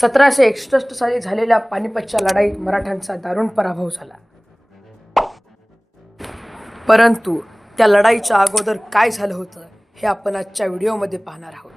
सतराशे एकसष्ट साली झालेल्या पानिपतच्या लढाईत मराठ्यांचा दारुण पराभव झाला. परंतु त्या लढाईच्या अगोदर काय झालं होतं हे आपण आजच्या व्हिडिओमध्ये पाहणार आहोत.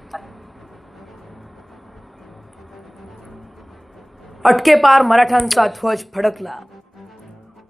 अटकेपार मराठ्यांचा ध्वज फडकला.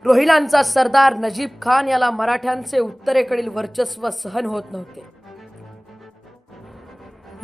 रोहिलांचा सरदार नजीब खान याला मराठ्यांचे उत्तरेकडील वर्चस्व सहन होत नव्हते.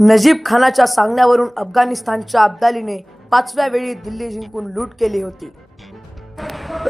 नजीब खानाच्या सांगण्यावरून अफगाणिस्तानच्या अब्दालीने पाचव्या वेळी दिल्ली जिंकून लूट केली होती.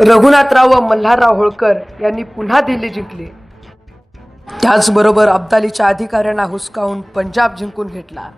रघुनाथराव व मल्हारराव होळकर यांनी पुन्हा दिल्ली जिंकली. त्याचबरोबर अब्दालीच्या अधिकाऱ्यांना हुसकावून पंजाब जिंकून घेतला.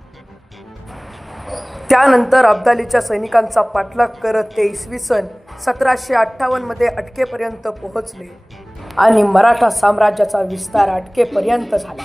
त्यानंतर अब्दालीच्या सैनिकांचा पाठलाग करत ते इसवी सन सतराशे अठ्ठावन्नमध्ये अटकेपर्यंत पोहोचले आणि मराठा साम्राज्याचा विस्तार अटकेपर्यंत झाला.